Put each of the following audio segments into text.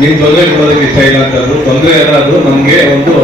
ನೀನ್ ತೊಂದರೆ ಕೊಡೋದಕ್ಕೆ ಇಷ್ಟ ಇಲ್ಲ ಅಂತಂದ್ರು, ತೊಂದರೆ ಏನಾದ್ರು ನಮ್ಗೆ ಒಂದು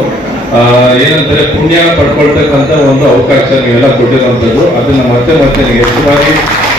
ಏನಂತಾರೆ, ಪುಣ್ಯ ಪಡ್ಕೊಳ್ತಕ್ಕಂತ ಒಂದು ಅವಕಾಶ ನೀವೆಲ್ಲ ಕೊಟ್ಟಿರುವಂತದ್ದು ಅದನ್ನ ಮತ್ತೆ ಮತ್ತೆ ಎಷ್ಟು ಬಾರಿ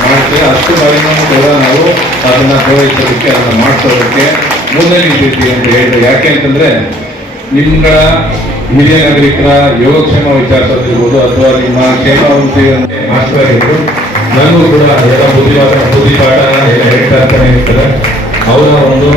ಮಾಡ್ತೀವಿ ಅಷ್ಟು ಬಾರಿನೂ ಕೂಡ ನಾವು ಅದನ್ನ ಗೌರವಿಸೋದಕ್ಕೆ ಅದನ್ನ ಮಾಡ್ಸೋದಕ್ಕೆ ಮುಂದೆ ನಿಂತಿದ್ದೀವಿ ಅಂತ ಹೇಳಿದ್ರು ಯಾಕೆ ಅಂತಂದ್ರೆ, ನಿಮ್ಗಳ ಹಿರಿಯ ನಾಗರಿಕರ ಯೋಗಕ್ಷೇಮ ವಿಚಾರಿಸೋದಿರ್ಬೋದು ಅಥವಾ ನಿಮ್ಮ ಕ್ಷೇಮ ಮಾಸ್ಟರ್ ನನಗೂ ಕೂಡ ಎಲ್ಲ ಬುದ್ಧಿವಾದ ಬುದ್ಧಿಪಾಠ ಹೇಳ್ತಾ ಇರ್ತಾರೆ. ಅವರ ಒಂದು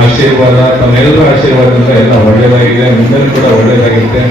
ಆಶೀರ್ವಾದ, ತಮ್ಮೆಲ್ಲರ ಆಶೀರ್ವಾದದಿಂದ ಎಲ್ಲ ಒಳ್ಳೆಯದಾಗಿದೆ ಮುಂದೆ ಕೂಡ ಒಳ್ಳೆಯದಾಗಿರುತ್ತೆ.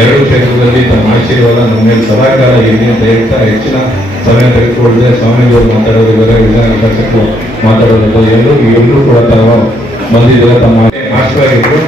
ಎರಡು ಕ್ಷೇತ್ರದಲ್ಲಿ ತಮ್ಮ ಆಶೀರ್ವಾದ ನಮ್ಮ ಮೇಲೆ ಸದಾಕಾಲ ಇದೆ ಅಂತ ಹೇಳ್ತಾ ಹೆಚ್ಚಿನ ಸಮಯ ತೆಗೆದುಕೊಳ್ಳದೆ ಸ್ವಾಮಿಗಳು ಮಾತಾಡೋದು ವಿಧಾನ ಶಾಸಕರು ಮಾತಾಡೋದು ಎಲ್ಲರೂ ಎಲ್ಲರೂ ಕೂಡ ತಾವು ಬಂದಿದ್ದಾರೆ, ತಮ್ಮ ಆಶೀರ್ವಾದ ಆಗಿದ್ರು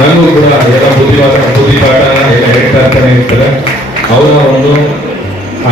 ನನಗೂ ಕೂಡ ಎಲ್ಲ ಬುದ್ಧಿವಾದ ಬುದ್ಧಿಪಾಠ ಎಲ್ಲ ಹೇಳ್ತಾ ಇರ್ತಾನೆ ಇರ್ತಾರೆ. ಅವರ ಒಂದು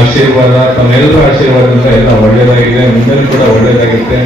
ಆಶೀರ್ವಾದ, ತಮ್ಮೆಲ್ಲರ ಆಶೀರ್ವಾದದಿಂದ ಎಲ್ಲ ಒಳ್ಳೆಯದಾಗಿದೆ ಮುಂದೆ ಕೂಡ ಒಳ್ಳೆಯದಾಗಿರುತ್ತೆ.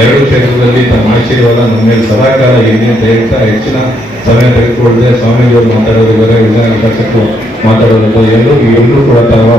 ಎರಡು ಕ್ಷೇತ್ರದಲ್ಲಿ ತಮ್ಮ ಆಶೀರ್ವಾದ ನಮ್ಮ ಮೇಲೆ ಸದಾಕಾಲ ಇದೆ ಅಂತ ಹೇಳ್ತಾ ಹೆಚ್ಚಿನ ಸಮಯ ತೆಗೆದುಕೊಳ್ಳದೆ ಸ್ವಾಮೀಜಿಯವರು ಮಾತಾಡೋದು ಬೇರೆ ವಿಧಾನ ಶಾಸಕರು ಮಾತಾಡೋದು ಎಲ್ಲರೂ ಎಲ್ಲರೂ ಕೂಡ ತಾವು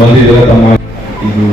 ಬಂದಿದ್ದಾರೆ ತಮ್ಮ ಇದು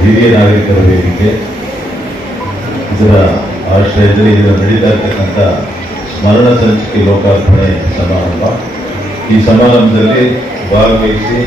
ಹಿರಿಯ ನಾಗರಿಕರ ವೇದಿಕೆ. ಇದರ ಆಶ್ರಯದಲ್ಲಿ ಇದರ ನಡೀತಾ ಇರ್ತಕ್ಕಂಥ ಸ್ಮರಣ ಸಂಚಿಕೆ ಲೋಕಾರ್ಪಣೆ ಸಮಾರಂಭ. ಈ ಸಮಾರಂಭದಲ್ಲಿ ಭಾಗವಹಿಸಿ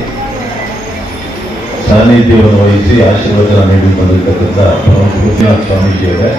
ಸಾನ್ನಿಧ್ಯವನ್ನು ವಹಿಸಿ ಆಶೀರ್ವಚನ ನೀಡಿ ಬಂದಿರತಕ್ಕಂಥ ಪರಮ ಗುರುನಾಥ ಸ್ವಾಮೀಜಿಯವರೇ.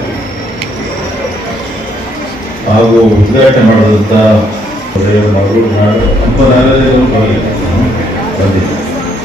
ಹಾಗೂ ಉದ್ಘಾಟನೆ ಮಾಡಿದಂಥ ನಾಡು ತುಂಬ ನಾಗರಿಕರು ಬಂದಿದೆ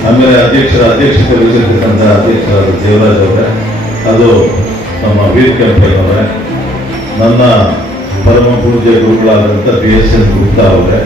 ಆಮೇಲೆ ಅಧ್ಯಕ್ಷರ ಅಧ್ಯಕ್ಷತೆ ವಹಿಸಿರ್ತಕ್ಕಂಥ ಅಧ್ಯಕ್ಷರಾದ ದೇವರಾಜ್ ಅವರೇ, ಅದು ನಮ್ಮ ವೀರ್ ಕೆಂಪಯ್ಯನವರೇ ನನ್ನ ಪರಮ ಪೂಜೆ ಗುರುಗಳಾದಂಥ ಬಿ ಎಸ್ ಎನ್ ಗುಪ್ತಾ ಅವರೇ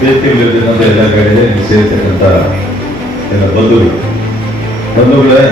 ವೇದಿಕೆಯಲ್ಲಿರ್ತಕ್ಕಂಥ ಎಲ್ಲ ಕಡೆ ಸೇರ್ತಕ್ಕಂಥ ಎಲ್ಲ ಬಂಧುಗಳು ಬಂಧುಗಳೇ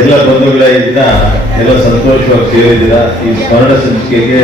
ಎಲ್ಲ ಬಂಧುಗಳೇ ಇದ್ದ ಎಲ್ಲ ಸಂತೋಷವಾಗಿ ಸೇರಿದ್ದೀರ. ಈ ಸ್ಮರಣ ಸಂಚಿಕೆಗೆ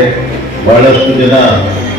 ಬಹಳಷ್ಟು ಜನ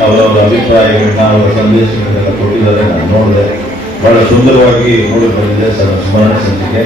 ಅವರವರ ಅಭಿಪ್ರಾಯಗಳನ್ನ, ಅವರ ಸಂದೇಶಗಳನ್ನೆಲ್ಲ ಕೊಟ್ಟಿದ್ದಾರೆ. ನಾನು ನೋಡಿದೆ. ಬಹಳ ಸುಂದರವಾಗಿ ಮೂಡಿ ಬಂದಿದೆ ಸ್ಮರಣ ಸಂಚಿಕೆ.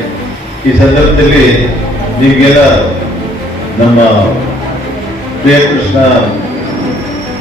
ಈ ಸಂದರ್ಭದಲ್ಲಿ ನಿಮಗೆಲ್ಲ ನಮ್ಮ ಪ್ರಿಯಕೃಷ್ಣ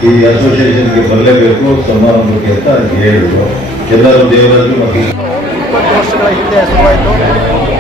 ಈ ಅಸೋಸಿಯೇಷನ್ಗೆ ಬರಲೇಬೇಕು, ಸಮಾರಂಭಕ್ಕೆ ಅಂತ ಹೇಳಿದ್ರು. ಎಲ್ಲರೂ ದೇವರಾಜು ಮತ್ತು ಇಪ್ಪತ್ತು ವರ್ಷಗಳ ಹಿಂದೆ ಶುರುವಾಯಿತು.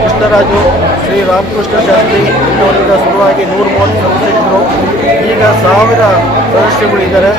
ಕೃಷ್ಣರಾಜು, ಶ್ರೀ ರಾಮಕೃಷ್ಣ ಶಾಸ್ತ್ರಿ ಇಂಥವರಿಂದ ಶುರುವಾಗಿ ನೂರ ಮೂವತ್ತು ಸದಸ್ಯರಿದ್ದರು ಈಗ ಸಾವಿರ ಸದಸ್ಯರುಗಳು ಇದ್ದಾರೆ.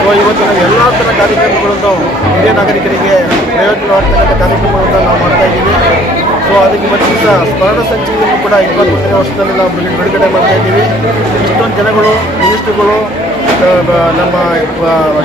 ಸೊ ಇವತ್ತಿನ ಎಲ್ಲ ಥರ ಕಾರ್ಯಕ್ರಮಗಳನ್ನು ಹಿರಿಯ ನಾಗರಿಕರಿಗೆ ಪ್ರಯೋಜನವಾಗ್ತಕ್ಕಂಥ ಕಾರ್ಯಕ್ರಮಗಳನ್ನು ನಾವು ಮಾಡ್ತಾ ಇದ್ದೀವಿ. ಸೊ ಅದಕ್ಕೆ ಮತ್ತು ಸ್ಮರಣ ಸಂಚಿಕೆಯನ್ನು ಕೂಡ ಇಪ್ಪತ್ತೊಂದನೇ ವರ್ಷದಲ್ಲಿ ನಾವು ಬಿಡು- ಬಿಡುಗಡೆ ಮಾಡ್ತಾ ಇದ್ದೀವಿ. ಇಷ್ಟೊಂದು ಜನಗಳು, ಮಿನಿಸ್ಟ್ರುಗಳು ನಮ್ಮ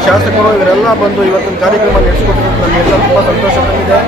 ಶಾಸಕರು ಇವರೆಲ್ಲ ಬಂದು ಇವತ್ತಿನ ಕಾರ್ಯಕ್ರಮ ನಡೆಸಿಕೊಟ್ಟಿರೋದು ನಮಗೆಲ್ಲ ತುಂಬ ಸಂತೋಷ ತಂದಿದೆ.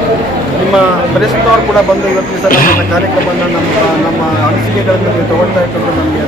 ನಿಮ್ಮ ಪರಿಸ್ಥಿತಿಯವರು ಕೂಡ ಬಂದು ಇವತ್ತಿನ ಸಹ ನಮ್ಮ ಕಾರ್ಯಕ್ರಮವನ್ನು ನಮ್ಮ ನಮ್ಮ ಅನಿಸಿಕೆಗಳನ್ನು ನೀವು ತಗೊಳ್ತಾ ಇರ್ತದ್ದು ನಮಗೆ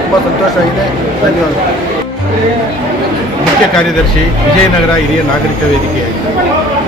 ತುಂಬ ಸಂತೋಷ ಆಗಿದೆ ಧನ್ಯವಾದ ಮುಖ್ಯ ಕಾರ್ಯದರ್ಶಿ, ವಿಜಯನಗರ ಹಿರಿಯ ನಾಗರಿಕ ವೇದಿಕೆ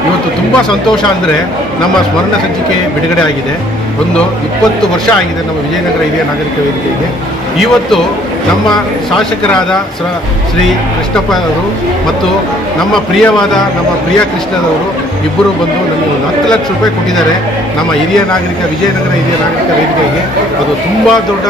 ಇವತ್ತು ತುಂಬ ಸಂತೋಷ ಅಂದರೆ ನಮ್ಮ ಸ್ಮರಣ ಸಂಚಿಕೆ ಬಿಡುಗಡೆ ಆಗಿದೆ. ಒಂದು ಇಪ್ಪತ್ತು ವರ್ಷ ಆಗಿದೆ ನಮ್ಮ ವಿಜಯನಗರ ಹಿರಿಯ ನಾಗರಿಕ ವೇದಿಕೆಗೆ ಇವತ್ತು ನಮ್ಮ ಶಾಸಕರಾದ ಶ್ರೀ ಕೃಷ್ಣಪ್ಪ ಅವರು ಮತ್ತು ನಮ್ಮ ಪ್ರಿಯವಾದ ನಮ್ಮ ಪ್ರಿಯ ಕೃಷ್ಣದವರು ಇಬ್ಬರು ಬಂದು ನಮಗೆ ಒಂದು ಹತ್ತು ಲಕ್ಷ ರೂಪಾಯಿ ಕೊಟ್ಟಿದ್ದಾರೆ. ನಮ್ಮ ಹಿರಿಯ ನಾಗರಿಕ, ವಿಜಯನಗರ ಹಿರಿಯ ನಾಗರಿಕ ವೇದಿಕೆಗೆ ಅದು ತುಂಬ ದೊಡ್ಡ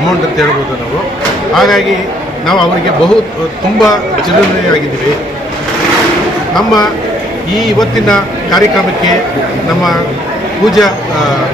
ಅಮೌಂಟ್ ಅಂತ ಹೇಳ್ಬೋದು ನಾವು. ಹಾಗಾಗಿ ನಾವು ಅವರಿಗೆ ಬಹು, ತುಂಬ ಚಿರಋಣಿಯಾಗಿದ್ದೀವಿ. ನಮ್ಮ ಈ ಇವತ್ತಿನ ಕಾರ್ಯಕ್ರಮಕ್ಕೆ ನಮ್ಮ ಪೂಜಾ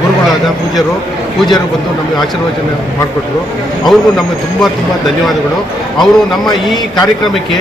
ಗುರುಗಳಾದ ಪೂಜ್ಯರು ಪೂಜ್ಯರು ಬಂದು ನಮಗೆ ಆಶೀರ್ವಚನೆ ಮಾಡಿಕೊಟ್ರು. ಅವ್ರಿಗೂ ನಮಗೆ ತುಂಬ ತುಂಬ ಧನ್ಯವಾದಗಳು. ಅವರು ನಮ್ಮ ಈ ಕಾರ್ಯಕ್ರಮಕ್ಕೆ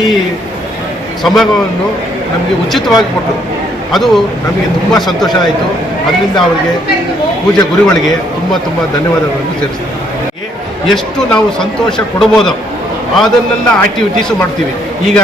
ಈ ಸಮಾಗಮವನ್ನು ನಮಗೆ ಉಚಿತವಾಗಿ ಕೊಟ್ಟರು. ಅದು ನಮಗೆ ತುಂಬ ಸಂತೋಷ ಆಯಿತು. ಅದರಿಂದ ಅವರಿಗೆ ಪೂಜೆ ಗುರುಗಳಿಗೆ ತುಂಬ ತುಂಬ ಧನ್ಯವಾದಗಳನ್ನು ಸೇರಿಸ್ತೀವಿ ಎಷ್ಟು ನಾವು ಸಂತೋಷ ಕೊಡ್ಬೋದೋ ಅದನ್ನೆಲ್ಲ ಆಕ್ಟಿವಿಟೀಸು ಮಾಡ್ತೀವಿ. ಈಗ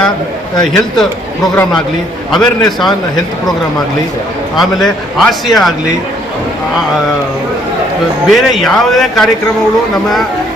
ಹೆಲ್ತ್ ಪ್ರೋಗ್ರಾಮ್ ಆಗಲಿ ಅವೇರ್ನೆಸ್ ಆನ್ ಹೆಲ್ತ್ ಪ್ರೋಗ್ರಾಮ್ ಆಗಲಿ, ಆಮೇಲೆ ಹಾಸ್ಯ ಆಗಲಿ ಬೇರೆ ಯಾವುದೇ ಕಾರ್ಯಕ್ರಮಗಳು ನಮ್ಮ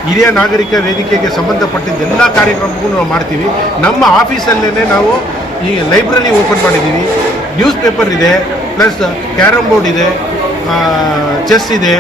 ಹಿರಿಯ ನಾಗರಿಕ ವೇದಿಕೆಗೆ ಸಂಬಂಧಪಟ್ಟಿದ್ದ ಎಲ್ಲ ಕಾರ್ಯಕ್ರಮಗಳು ನಾವು ಮಾಡ್ತೀವಿ. ನಮ್ಮ ಆಫೀಸಲ್ಲೇ ನಾವು ಈ ಲೈಬ್ರರಿ ಓಪನ್ ಮಾಡಿದ್ದೀವಿ. ನ್ಯೂಸ್ ಪೇಪರ್ ಇದೆ, ಪ್ಲಸ್ ಕ್ಯಾರಮ್ ಬೋರ್ಡ್ ಇದೆ ಚೆಸ್ ಇದೆ.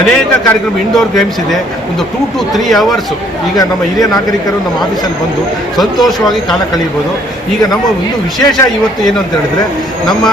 ಅನೇಕ ಕಾರ್ಯಕ್ರಮ ಇಂಡೋರ್ ಗೇಮ್ಸ್ ಇದೆ. ಒಂದು ಟೂ ಟು ತ್ರೀ ಅವರ್ಸು ಈಗ ನಮ್ಮ ಹಿರಿಯ ನಾಗರಿಕರು ನಮ್ಮ ಆಫೀಸಲ್ಲಿ ಬಂದು ಸಂತೋಷವಾಗಿ ಕಾಲ ಕಳೆಯಬಹುದು. ಈಗ ನಮ್ಮ ಒಂದು ವಿಶೇಷ ಇವತ್ತು ಏನು ಅಂತ ಹೇಳಿದ್ರೆ, ನಮ್ಮ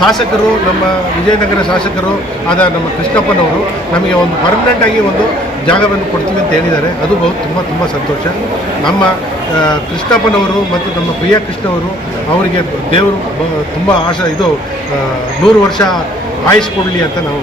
ಶಾಸಕರು, ನಮ್ಮ ವಿಜಯನಗರ ಶಾಸಕರು ಆದ ನಮ್ಮ ಕೃಷ್ಣಪ್ಪನವರು ನಮಗೆ ಒಂದು ಪರ್ಮನೆಂಟಾಗಿ ಒಂದು ಜಾಗವನ್ನು ಕೊಡ್ತೀವಿ ಅಂತ ಹೇಳಿದ್ದಾರೆ. ಅದು ಬಹು, ತುಂಬ ತುಂಬ ಸಂತೋಷ. ನಮ್ಮ ಕೃಷ್ಣಪ್ಪನವರು ಮತ್ತು ನಮ್ಮ ಪ್ರಿಯ ಕೃಷ್ಣವರು ಅವರಿಗೆ ದೇವರು ತುಂಬ ಆಶ, ಇದು ನೂರು ವರ್ಷ ಆಯುಷ್ ಕೊಡಲಿ ಅಂತ ನಾವು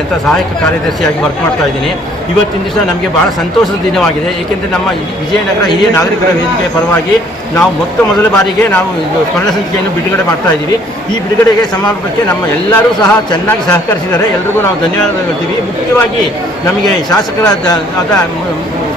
ಅಂತ ಸಹಾಯಕ ಕಾರ್ಯದರ್ಶಿಯಾಗಿ ವರ್ಕ್ ಮಾಡ್ತಾ ಇದ್ದೀನಿ. ಇವತ್ತಿನ ದಿವಸ ನಮಗೆ ಬಹಳ ಸಂತೋಷದ ದಿನವಾಗಿದೆ. ಏಕೆಂದರೆ ನಮ್ಮ ವಿಜಯನಗರ ಹಿರಿಯ ನಾಗರಿಕರ ವೇದಿಕೆಯ ಪರವಾಗಿ ನಾವು ಮೊತ್ತ ಮೊದಲ ಬಾರಿಗೆ ನಾವು ಸ್ಮರಣ ಸಂಚಿಕೆಯನ್ನು ಬಿಡುಗಡೆ ಮಾಡ್ತಾ ಇದ್ದೀವಿ. ಈ ಬಿಡುಗಡೆಗೆ ಸಮಾರಂಭಕ್ಕೆ ನಮ್ಮ ಎಲ್ಲರೂ ಸಹ ಚೆನ್ನಾಗಿ ಸಹಕರಿಸಿದ್ದಾರೆ. ಎಲ್ರಿಗೂ ನಾವು ಧನ್ಯವಾದ ಹೇಳ್ತೀವಿ. ಮುಖ್ಯವಾಗಿ ನಮಗೆ ಶಾಸಕರಾದ ಆದ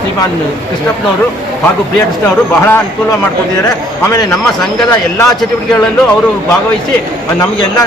ಶ್ರೀಮಾನ್ ಕೃಷ್ಣಪ್ಪನವರು ಹಾಗೂ ಪ್ರಿಯಕೃಷ್ಣ ಅವರು ಬಹಳ ಅನುಕೂಲ ಮಾಡ್ಕೊಂಡಿದ್ದಾರೆ. ಆಮೇಲೆ ನಮ್ಮ ಸಂಘದ ಎಲ್ಲ ಚಟುವಟಿಕೆಗಳಲ್ಲೂ ಅವರು ಭಾಗವಹಿಸಿ ನಮಗೆಲ್ಲ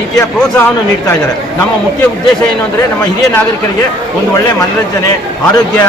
ರೀತಿಯ ಪ್ರೋತ್ಸಾಹವನ್ನು ನೀಡ್ತಾ ಇದ್ದಾರೆ. ನಮ್ಮ ಮುಖ್ಯ ಉದ್ದೇಶ ಏನು ಅಂದರೆ ನಮ್ಮ ಹಿರಿಯ ನಾಗರಿಕರಿಗೆ ಒಂದು ಒಳ್ಳೆಯ ಮನರಂಜನೆ, ಆರೋಗ್ಯ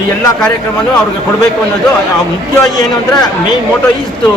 ಈ ಎಲ್ಲ ಕಾರ್ಯಕ್ರಮನೂ ಅವ್ರಿಗೆ ಕೊಡಬೇಕು ಅನ್ನೋದು ಮುಖ್ಯವಾಗಿ ಏನು ಅಂದರೆ main motto is to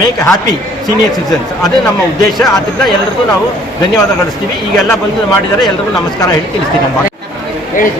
make happy senior citizens ಅದೇ ನಮ್ಮ ಉದ್ದೇಶ. ಆದ್ದರಿಂದ ಎಲ್ಲರಿಗೂ ನಾವು ಧನ್ಯವಾದ ಗಳಿಸ್ತೀವಿ. ಈಗೆಲ್ಲ ಬಂದು ಮಾಡಿದರೆ ಎಲ್ಲರಿಗೂ ನಮಸ್ಕಾರ ಹೇಳಿ ತಿಳಿಸ್ತೀನಿ ನಮ್ಮ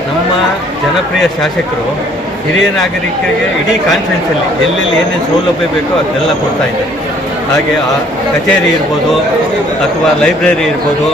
ನಮ್ಮ ಜನಪ್ರಿಯ ಶಾಸಕರು ಹಿರಿಯ ನಾಗರಿಕರಿಗೆ ಇಡೀ ಕಾನ್ಫರೆನ್ಸಲ್ಲಿ ಎಲ್ಲೆಲ್ಲಿ ಏನೇನು ಸೌಲಭ್ಯ ಬೇಕೋ ಅದೆಲ್ಲ ಕೊಡ್ತಾ ಇದ್ದಾರೆ. ಹಾಗೆ ಆ ಕಚೇರಿ ಇರ್ಬೋದು, ಅಥವಾ ಲೈಬ್ರರಿ ಇರ್ಬೋದು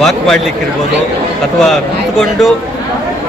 ವಾಕ್ ಮಾಡಲಿಕ್ಕಿರ್ಬೋದು, ಅಥವಾ ಕುತ್ಕೊಂಡು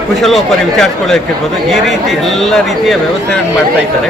ಕುಶಲೋಪರಿ ವಿಚಾರಿಸ್ಕೊಳ್ಳೋಕ್ಕಿರ್ಬೋದು. ಈ ರೀತಿ ಎಲ್ಲ ರೀತಿಯ ವ್ಯವಸ್ಥೆಯನ್ನು ಮಾಡ್ತಾ ಇದ್ದಾರೆ.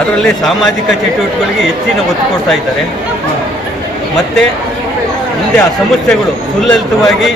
ಅದರಲ್ಲಿ ಸಾಮಾಜಿಕ ಚಟುವಟಿಕೆಗಳಿಗೆ ಹೆಚ್ಚಿನ ಒತ್ತು ಕೊಡ್ತಾ ಇದ್ದಾರೆ. ಮತ್ತು ಮುಂದೆ ಆ ಸಮಸ್ಯೆಗಳು ಸುಲಲಿತವಾಗಿ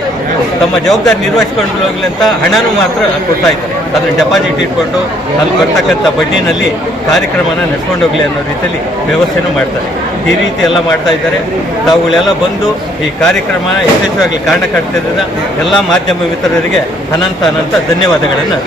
ತಮ್ಮ ಜವಾಬ್ದಾರಿ ನಿರ್ವಹಿಸ್ಕೊಂಡು ಹೋಗಲಿ ಅಂತ ಹಣನೂ ಮಾತ್ರ ಕೊಡ್ತಾ ಇದ್ದಾರೆ. ಅದನ್ನು ಡೆಪಾಸಿಟ್ ಇಟ್ಕೊಂಡು ಅಲ್ಲಿ ಬರ್ತಕ್ಕಂಥ ಬಡ್ಡಿನಲ್ಲಿ ಕಾರ್ಯಕ್ರಮನ ನಡೆಸ್ಕೊಂಡು ಹೋಗಲಿ ಅನ್ನೋ ರೀತಿಯಲ್ಲಿ ವ್ಯವಸ್ಥೆನೂ ಮಾಡ್ತಾರೆ. ಈ ರೀತಿ ಎಲ್ಲ ಮಾಡ್ತಾ ಇದ್ದಾರೆ. ತಾವುಗಳೆಲ್ಲ ಬಂದು ಈ ಕಾರ್ಯಕ್ರಮ ಯಶಸ್ವಿಯಾಗಲಿ ಕಾರಣಕರ್ತರಿಂದ ಎಲ್ಲ ಮಾಧ್ಯಮ ಮಿತ್ರರಿಗೆ ಅನಂತ ಅನಂತ ಧನ್ಯವಾದಗಳನ್ನು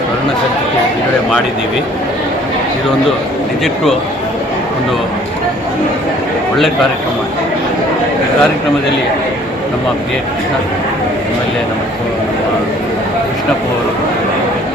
ಸ್ವರ್ಣ ಸಂಚಿಕೆ ಬಿಡುಗಡೆ ಮಾಡಿದ್ದೀವಿ. ಇದೊಂದು ನಿಜಕ್ಕೂ ಒಂದು ಒಳ್ಳೆಯ ಕಾರ್ಯಕ್ರಮ. ಈ ಕಾರ್ಯಕ್ರಮದಲ್ಲಿ ನಮ್ಮ ಪ್ರಿಯ ಕೃಷ್ಣ ಎಂ ಎಲ್ ಎ ನಮ್ಮ ಕೃಷ್ಣಪ್ಪ ಅವರು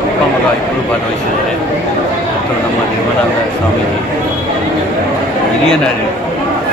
ಅಪ್ಪ ಮಗ ಇಬ್ಬರು ಭಾಗವಹಿಸಿದ್ದಾರೆ. ಮತ್ತು ನಮ್ಮ ನಿರ್ಮಲಾನಂದ ಸ್ವಾಮೀಜಿ. ಹಿರಿಯ ನಾಯಕರು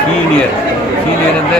ಸೀನಿಯರ್. ಸೀನಿಯರ್ ಅಂದರೆ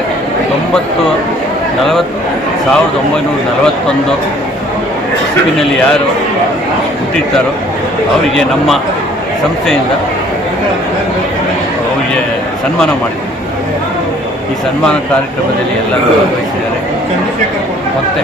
ತೊಂಬತ್ತು ನಲವತ್ತು ಸಾವಿರದ ಒಂಬೈನೂರ ನಲವತ್ತೊಂದು ಇಸ್ವಿನಲ್ಲಿ ಯಾರು ಹುಟ್ಟಿರ್ತಾರೋ ಅವರಿಗೆ ನಮ್ಮ ಸಂಸ್ಥೆಯಿಂದ ಅವರಿಗೆ ಸನ್ಮಾನ ಮಾಡಿದ್ವಿ ಈ ಸನ್ಮಾನ ಕಾರ್ಯಕ್ರಮದಲ್ಲಿ ಎಲ್ಲರೂ ಭಾಗವಹಿಸಿದ್ದಾರೆ. ಮತ್ತು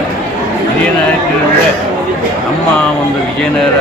ಅಂದರೆ ನಮ್ಮ ಒಂದು ವಿಜಯನಗರ